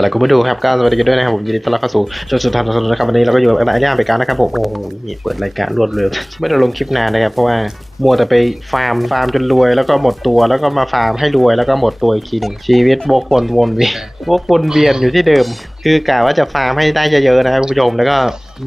อะไรคุณผู้ดูครับก็สวัสดีกันด้วยนะครับผมยินดีต้อนรับเข้าสู่ช่วงสุดท้ายของนะครับวันนี้เราก็อยู่กับอ้ย่าไปการนะครับผมโอ้โหเปิดรายการรวดเร็วไม่ได้ลงคลิปนานนะครับเพราะว่ามัวแต่ไปฟาร์มฟาร์มจนรวยแล้วก็หมดตัวแล้วก็มาฟาร์มให้รวยแล้วก็หมดตัวอีกทีหนึ่งชีวิตวกวนวนเวียนวกวนเวียนอยู่ที่เดิม คือกะว่าจะฟาร์มให้ได้เยอะๆนะครับคุณผู้ชมแล้วก็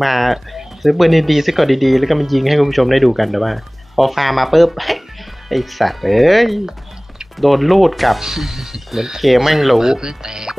มาซื้อปืนดีๆซื้อกอนดีๆแล้วก็มายิงให้คุณผู้ชมได้ดูกันแต่ว่า พอฟาร์มมาปุ๊บไอสัตว์เอ้ยโดนลูดกลับเหมือนเกมแม่งรู้เพื่อแตก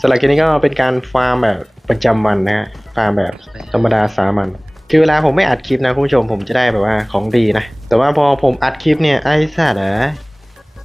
สำหรับคลิปนี้ก็เป็นการฟาร์มแบบประจำวันนะฮะฟาร์มแบบธรรมดาสามัญคือเวลาผมไม่อัดคลิปนะคุณผู้ชมผมจะได้แบบว่าของดีนะ แต่ว่าพอผมอัดคลิปเนี่ยไอ้สัตว์เอ้ย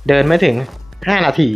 เดินไม่ถึง 5 นาที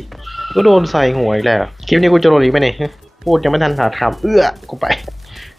ก็โดนใส่หัวอีกแล้วคลิปนี้กูจะโดนอีกไหมเนี่ยพูดยังไม่ทันถาทำเอื้อกูไป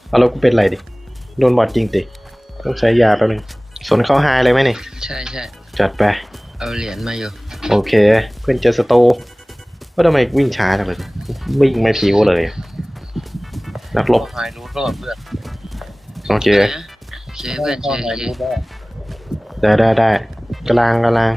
เอาแล้วกูเป็นไรดิ โดนบอดจริงติต้องใช้ยาแป๊บนึงสนเข้าไฮเลยไหมเนี่ยใช่ใช่จัดไป เอาเหรียญมาอยู่ โอเค เพื่อนเจอสโต ว่าทำไมวิ่งช้าจังเลยวิ่งไม่ผิวเลย นักรบไฮรูทก็เพื่อนโอเคนะโอเคเพื่อนโอก็เคไฮโอเครูทได้ได้ได้ได้กำลังกำลัง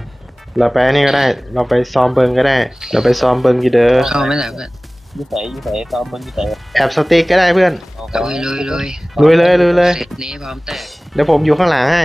เราไปนี่ก็ได้ เราไปซ้อมเบิงก็ได้ เราไปซ้อมเบิงกี่เด้อเข้าไหม่ล่ะเพื่อนยี่ใส่ยี่ใส่ตามมันยี่ใส่แอบสติ๊กก็ได้เพื่อนเอาลุยลุยลุยลุยเลยลุยเลยเสร็จนี้พร้อมแตกเดี๋ยวผมอยู่ข้างหลังให้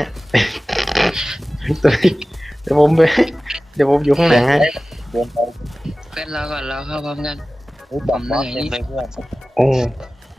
เดี๋ยวผมไปเดี๋ยวผมอยู่ข้างหลังให้เดินไป เพื่อนเราก่อนเราเข้าพร้อมกันรู้จักบอสเต็มเลยเพื่อนโอ้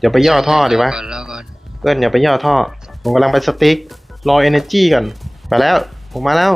อย่าไปย่อท่อดิวะ ก่อนเราก่อนเพื่อนอย่าไปย่อท่อ ผมกำลังไปสติ๊ก รอเอเนจีก่อน ไปแล้ว ผมมาแล้ว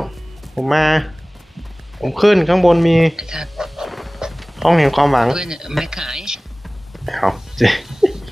ผมมา ผมขึ้นข้างบนมีไอ้ทักห้องแห่งความหวังเพื่อนเนี่ยไม่ขายเอาเจ๊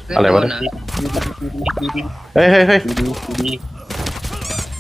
เพื่อนอะไรวะ โดเนี่ยนดีดีดีดีเฮ้ยเฮ้ยเฮ้ยดีดีดี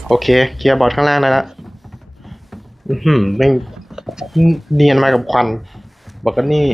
โอเค เคลียร์บอร์ดข้างล่างได้แล้วอือหือแม่งเนียนมากับควัน บอกกันนี่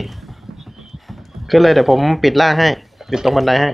ขึ้นเลยเดี๋ยวผมปิดล่างให้ ปิดตรงบันไดให้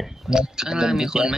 ข้างล่างมีคนไหม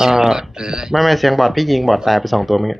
อ่าบอดหรืออะไรไม่ไม่เสียงบอร์ดพี่ยิงบอร์ดตายไปสองตัวเมื่อกี้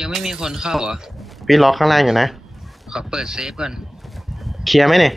ยังไม่มีคนเข้าเหรอ พี่ล็อกข้างล่างอยู่นะ ขอเปิดเซฟก่อน เคลียร์ไหมเนี่ย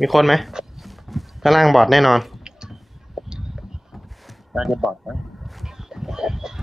มีคนไหมข้างล่างบอร์ดแน่นอน น่าจะบอดนะ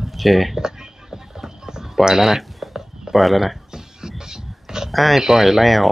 โอเค ปล่อยแล้วนะ ปล่อยแล้วนะ อ้ายปล่อยแล้ว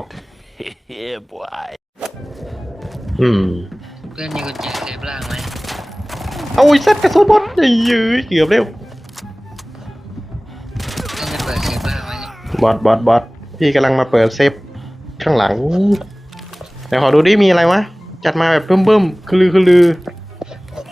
อืม เพื่อนมีกุญแจเซฟล่างไหมเอาไอ้สัตว์กระสุนบอลไอ้ยื้อเกือบเร็ว เพื่อนจะเปิดเซฟล่างไหมเนี่ยบอดบอดบอดพี่กำลังมาเปิดเซฟข้างหลังเดี๋ยวขอดูดิมีอะไรวะ จัดมาแบบเบิ่มเบิ่มๆคือลือคือลือ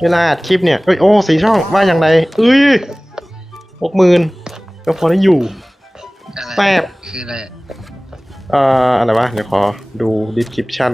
เวลาอัดคลิปเนี่ยเอ้ยโอ้สีช่องว่าอย่างไรเอ้ยหกหมื่นก็พอได้อยู่ อะไรแป๊บคืออะไรเอ่ออะไรวะเดี๋ยวขอดู description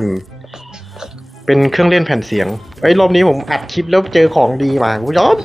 เป็นเครื่องเล่นแผ่นเสียงไอ้รอบนี้ผมอัดคลิปแล้วเจอของดีมาคุณผู้ชม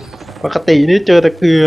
ปกตินี่เจอแต่เกลือ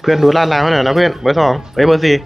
เพื่อนดูลาดราวให้หน่อยนะเพื่อนเบอร์สองเอ้ยเบอร์สี่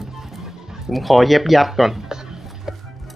ผมขอเย็บยัดก่อน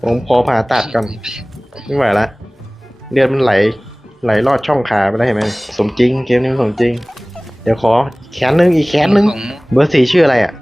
ผมขอผ่าตัดก่อนไม่ไหวละเลือดมันไหลไหลลอดช่องขาไปแล้วเห็นไหมสมจริงเกมนี้มันสมจริง เดี๋ยวขอแขนนึงอีกแขนนึงของเบอร์สี่ชื่ออะไรอะ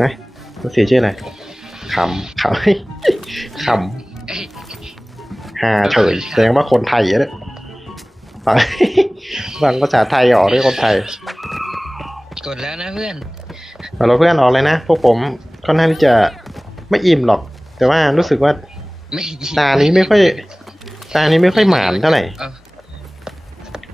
นะเบอร์สี่ชื่ออะไรขำขำขเอ้ยำฮาเฉยแสดงว่าคนไทยอะเนี่ยฟังฟังภาษาไทยออกด้วยคนไทยกดแล้วนะเพื่อนเอาเราเพื่อนออกเลยนะพวกผมค่อนข้างที่จะไม่อิ่มหรอก แต่ว่ารู้สึกว่าไม่ยิงตานี้ไม่ค่อย ตานี้ไม่ค่อยหมานเท่าไหร่เอ้า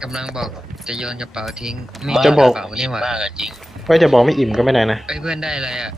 กำลังบอก จะโยนกระเป๋าทิ้งไม่จะบอก กระเป๋านี่หว่า มากอะจริงก็จะบอกไม่อิ่มก็ไม่ได้นะเอ้ยเพื่อนได้อะไรอะ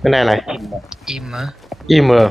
ไม่ได้อะไร อิ่มอะอิ่มเหรออิ่มเออ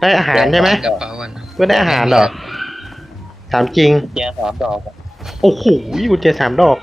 ได้อาหารใช่ไหมกระเป๋าก่อนเพื่อนได้อาหารเหรอถามจริง แกสามดอกอะโอ้โหกุญแจสามดอก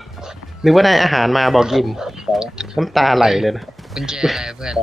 นึกว่าได้อาหารมาบอกอิ่มดอกน้ำตาไหลเลยนะกุญแจอะไรเพื่อน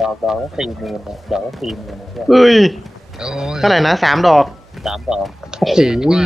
ดอกดอกก็สี่หมื่นอะดอกก็สี่หมื่นอะเพื่อนเฮ้ยโอ้ยเท่าไหร่นะสามดอกสามดอกโอ้โหแสนกว่า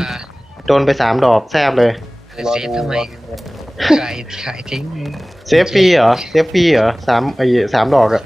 โดนไปสามดอกแซบเลยรอ เซฟดูทำไมรอดูเงินขายขายทิ้งเซฟฟรีเหรอ เซฟฟรีเหรอสามไอ้สามดอกอะ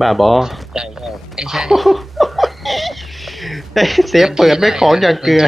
บ้าบอใช่ใช่ไม่ใช่เอ้ยเซฟเปิดไม่ของอย่างเกลือ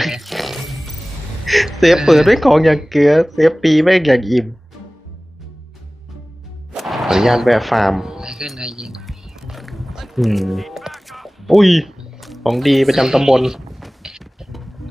เซฟเปิดไม่ของอย่างเกลือ เซฟปีไม่อย่างอิ่มขออนุญาตแวะฟาร์มอะไรขึ้นใครยิง อืม อุ้ย ของดีประจำตำบล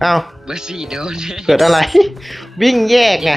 อ้าวเบอร์สี่โดนเกิดอะไร วิ่งแยกไง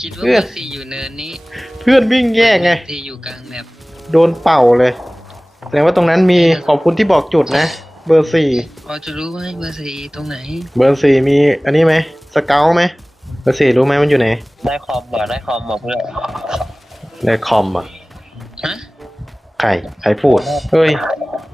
คิดว่าเพื่เบออนร์สี่อยู่เนินนี้เพื่อนวิ่งแยกไงที่อยู่กลางแมปโดนเป่าเลยแสดงว่าตรงนั้นมีขอบคุณที่บอกจุดนะ เบอร์สี่พอจะรู้ไหมเบอร์สี่ตรงไหนเบอร์สี่มีอันนี้ไหมสเกลไหมเบอร์สี่รู้ไหมมันอยู่ไหนได้คอมเหรอได้คอมเหรอเพื่อนในคอมอะฮะใครใครพูดเฮ้ย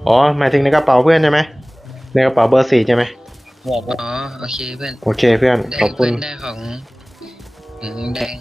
อ๋อหมายถึงในกระเป๋าเพื่อนใช่ไหมในกระเป๋าเบอร์สี่ใช่ไหม เนี่ยเพื่อนอ๋อโอเคเพื่อนโอเคเพื่อนได้ขอบคุเพื่ณอนได้ของอืมแดง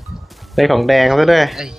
ได้ของแดงซะด้วยเอ้ย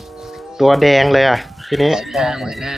ตัวแดงเลยอะทีนี้หน้าเหมือนหน้า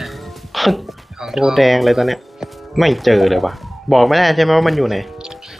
ของทตัวองแดงเลยตอนเนี้ย ไม่เจอเลยว่ะ บอกไม่ได้ใช่ไหมว่ามันอยู่ไหน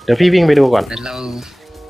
เดี๋ยวพี่วิ่งไปดูก่อนแต่เรา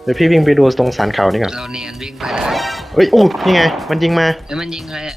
เดี๋ยวพี่วิ่งไปดูตรงสันเขานี่ก่อนเราเนียนวิ่งไปแล้วเฮ้ยอู้นี่ไง มันยิงมาแล้วมันยิงใครอะ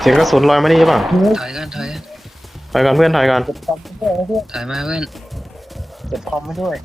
เสียงกระสุนลอยมานี่หรือเปล่าถอยก่อนถอยก่อนถอยก่อนเพื่อนถอยก่อนเก็บคอมไม่ด้วยเพื่อนถอยมาเพื่อน เก็บคอมไม่ด้วย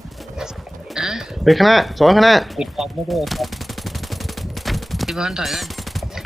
อะไปข้างหน้าสวนข้างหน้าเก็บคอมไม่ด้วยครับพี่บอลถอยก่อน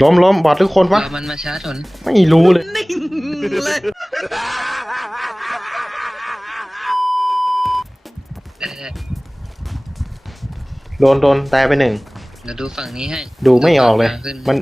ล้มล้มบอดทุกคนวะเรามันมาชาร์จถนไม่รู้เลยได้ได้โดนโดนตายไปหนึ่งเดี๋ยวดูฝั่งนี้ให้ดูไม่ออกเลยฝั่งขึ้นมัน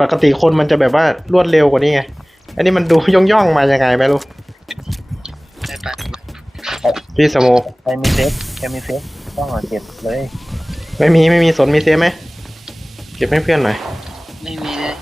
ปกติคนมันจะแบบว่ารวดเร็วกว่านี้ไง อันนี้มันดูย่องย่องๆมายังไงไม่รู้ได้ปะ พี่สโมกใครมีเซฟใครมีเซฟต้องเอาเก็บเลยไม่มีไม่มีสนมีเซฟไหมเก็บให้เพื่อนหน่อยไม่มีเลย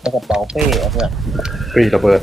ในกระเป๋าเป้อะเพื่อนเฮ้ยระเบิด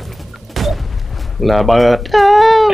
ระเบิดอ้าว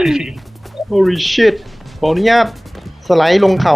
holy shit ขออนุญาตสไลด์ลงเขา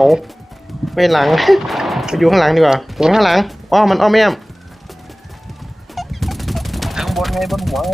ไปหลัง ไปอยู่ข้างหลังดีกว่าตัวข้างหลังอ้อมันอ้อมแม่มข้างบนไงบนหัวไง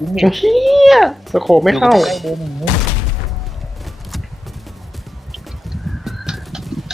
ยิงดิเฮียสโคปไม่เข้า ใกล้เบอร์หนึ่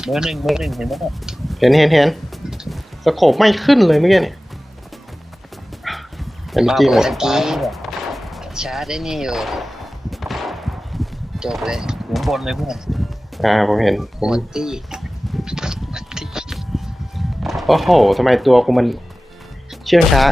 เบอร์หนึ่งเบอร์หนึ่งเห็นไหมเนี่ยเห็นเห็นเห็นสโคปไม่ขึ้นเลยเมื่อกี้เนี่ยเอ็มจีหมดตะกี้ชาร์จได้นี่อยู่จบเลยอยู่ข้างบนเลยเพื่อนอ่าผมเห็นผมหมดตี้หมดตี้โอ้โหทำไมตัวกูมันเชื่องช้า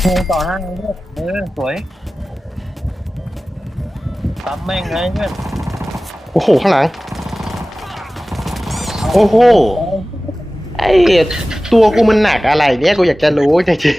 เฮ้ยต่อหน้าเลยเพื่อนเออสวยตามแม่งไงเพื่อนโอ้โหข้างหลัง โอ้โห ไอ้ตัวกูมันหนักอะไร เนี่ยกูอยากจะรู้จริง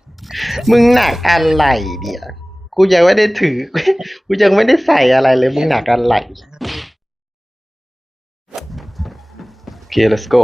ๆมึงหนักอะไรเดียวกูยังไม่ได้ถือ กูยังไม่ได้ใส่อะไรเลย มึงหนักอะไร โอเค let's go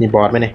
มีบอสไหมเนี่ย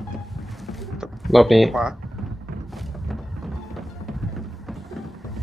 รอบนี้ ขวา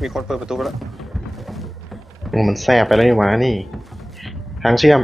มีคนเปิดประตูไปแล้ว มันแซบไปแล้วนี่หวะนี่ ทางเชื่อม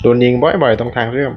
โดนยิงบ่อยๆตรงทางเชื่อม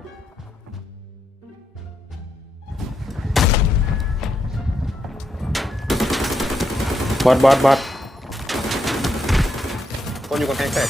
บอสบอสบอสคนอยู่กับแพงแตก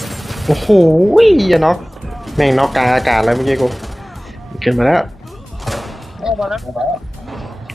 โอ้โหอย่าน็อกแม่งน็อกกลางอากาศแล้วเมื่อกี้กูขึ้นมาแล้วเข้ามาแล้ว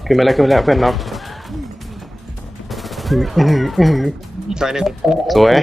ขึ้นมาแล้วขึ้นมาแล้วเพื่อนน็อกอื้อหืออื้อหือ ชายหนึ่งสวย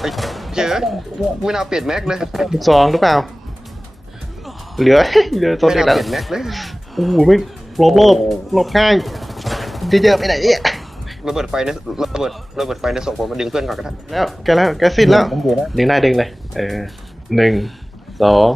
ไอ้เจ๊ไม่น่าเปลี่ยนแม็กเลยลูกซองหรือเปล่า เหลือ เหลือโซนไม่อีกน่าแล้วเปลี่ยนแม็กเลยโอ้โหไม่รอบรอบรอบข้างเยอะๆไปไหนเนี่ยระเบิดไฟในระเบิดระเบิดไฟในศพผมมาดึงเพื่อนก่อนก็ได้แล้วแกแล้วแกสิ้นแล้วมันอยู่นะดึงได้ดึงเลย เออหนึ่ง สอง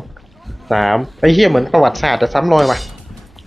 สามไอ้เหี้ยเหมือนประวัติศาสตร์จะซ้ำรอยว่ะ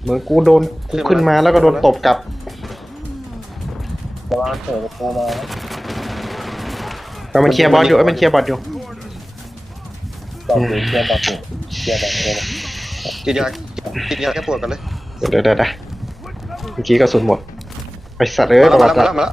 เหมือนกูโดนกูขึ้นมาแล้วก็โดนตบกลับ ระวังเปิดประตูมานะแต่มันเคลียร์บอลอยู่ไอ้ยมันเคลียร์บอลอยู่ต่ออยู่เคลียร์ต่ออยู่เคลียร์ต่อเคลียร์ต่อกินยากินยาแค่ปวดกันเลยเดี๋ยวเดี๋ยวเดี๋ยวเดี๋ยวเมื่อกี้กระสุนหมดไอสัตว์เอ้ยมาประแล้วัวติมาศาสตแล้วร์มาแล้ว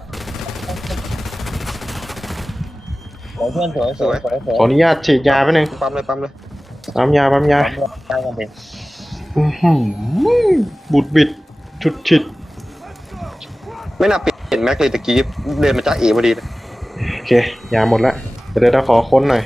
สวยเพื่อนสวยสวยสวยสวยขออนุญาตฉีดยาไปหนึ่งปั๊มเลยปั๊มเลยปั๊มยาปั๊มยาตามกันเด็กอื้อหือบุดบิดชุดฉิดไม่น่าเป ลี่ยนแม็กเลยตะกี้เดินมาจ้าเอ๋พอดีเลยโอเคยาหมดละเดี๋ยวเราขอค้นหน่อย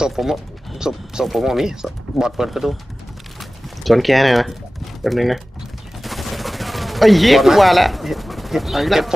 ศพผมอะศพศพผมอะมีบอดเปิดประตู สวนแกหน่อยนะแป๊บนึงนะไอ้เหี้ยกูว่าละเฮดโฟ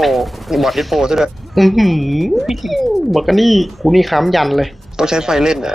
บอดเฮดโฟซะด้วยอือหือบอกกันนี่กูนี่ค้ำยันเลย ต้องใช้ไฟเล่นอะ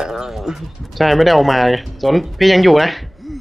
ใช่ไม่ได้เอามาไงสนพี่ยังอยู่นะ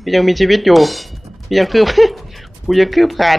พี่ยังมีชีวิตอยู่ พี่ยังคืบ กูยังคืบคาน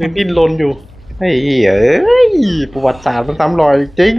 ยังดิ้นรนอยู่ ไอ้เหี้ยเอ้ยประวัติศาสตร์มันซ้ำรอยจริง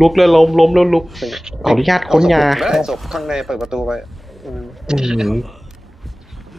ลุกแล้วล้มล้มแล้วลุก ขออนุญาตค้นยา ไม่ได้ศพข้างในเปิดประตูไปอืมอื้อหือ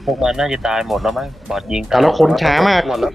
พวกมันน่าจะตายหมดแล้วมั้งบอดยิงแต่ละคนช้ามาก หมดแล้ว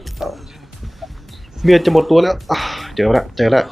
เลือดจะหมดตัวแล้วอะเจอละเจอละ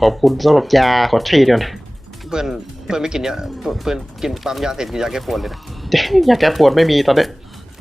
ขอบคุณสำหรับยาขอทีเดียวนะเพื่อนเพื่อนไม่กินยาเพื่อนเพื่อนกินปั๊มยาเสร็จกินยาแก้ปวดเลยนะเจ๊ยาแก้ปวดไม่มีตอนนี้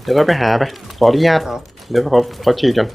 เดี๋ยวก็ไปหาไป ขออนุญาตเอาเดี๋ยวขอขอฉีดก่อน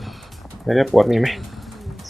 ยาแก้ปวดมีไหม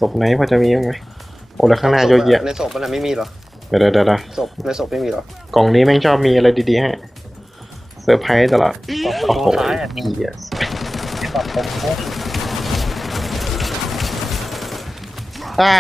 ศพไหนพอจะมีบ้างไหมโอ้แล้วข้างหน้าเยอะแยะในศพมันนะไม่มีเหรอเดี๋ยวเดี๋ยวเดี๋ยวเดี๋ยวศพในศพไม่มีเหรอกล่องนี้แม่งชอบมีอะไรดีๆให้เซอร์ไพรส์ตลอดประโอ้ตูโหซ้ายอะมีเหี้ยปัดตรงโค้งอ่า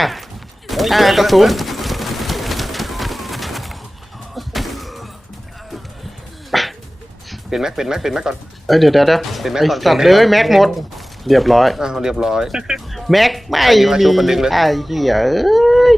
เฮ้ยอ่ากระสุนเปลี่ยนแม็กเปลี่ยนแม็กเปลี่ยนแม็กก่อนเอ้ยเดี๋ยวเดี๋ยวเดี๋ยวเป็นแม็กไอก่อนสัตว์เลยแม็กหมด เรียบร้อย อ้าวเรียบร้อย แม็กไม่ไอ้นี่มามีชุบมันดึงเลย ไอ้เหี้ยเอ้ย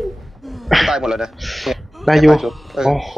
ตายหมดแล้วนะได้อยู่เออ โอ้โห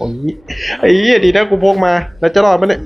ไอ้เหี้ยดีนะกูพกมา แล้วจะรอดมั้ยเนี่ย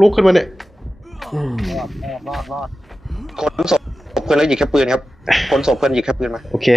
ลุกขึ้นมาเนี่ยอืมรอดรอดรอดรอดคนศพเพื่อนแล้วหยิบแค่ปืนครับ คนศพเพื่อนหยิบแค่ปืนมาโอเค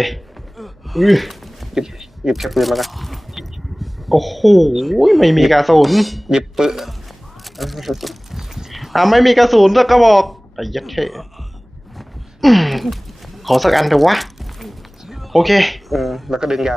อื้อหยิบหยิบแค่ปืนมากันโอ้โหไม่มีกระสุนหยิบปืนอะไม่มีกระสุนแล้วก็บอกไอ้ยัดเท่ อืมขอสักอันเถอะวะ โอเคอืมแล้วก็ดึงยา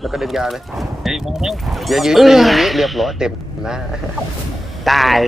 แล้วก็ดึงยาเลยเฮ้ยมาแล้วอย่ายืดเอออย่ายืดเรียบร้อยเต็มหน้าตาย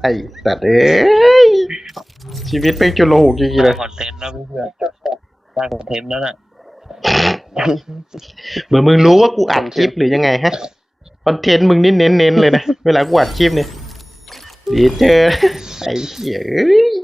ไอ้สัตว์เอ้ย ชีวิตเป็นจุลหูกจริงๆเลยคอนเทนต์แล้วเพื่อนสร้างคอนเทนต์แล้วน่ะเหมือนมึงรู้ว่ากูอัดคลิปหรือยังไงฮะ คอนเทนต์มึงนี่เน้นๆเลยนะ เวลากูอัดคลิปเนี่ยดีเจอไอ้เหี้ยเอ้ย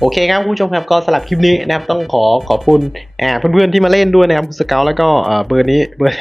โอเคครับคุณผู้ชมครับก็สลับคลิปนี้นะครับต้องขอขอบคุณอ่าเพื่อนๆที่มาเล่นด้วยนะครับสเกลแล้วก็เบอร์นี้เบอร์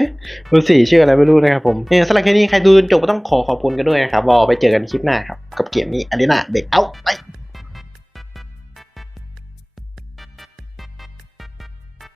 เบอร์สี่ชื่ออะไรไม่รู้นะครับผมเนี่ยสลับคลิปนี้ใครดูจนจบก็ต้องขอขอบคุณกันด้วยนะครับรอไปเจอกันคลิปหน้าครับกับเกมนี้อันนี้น่ะเด็กเอ้าไป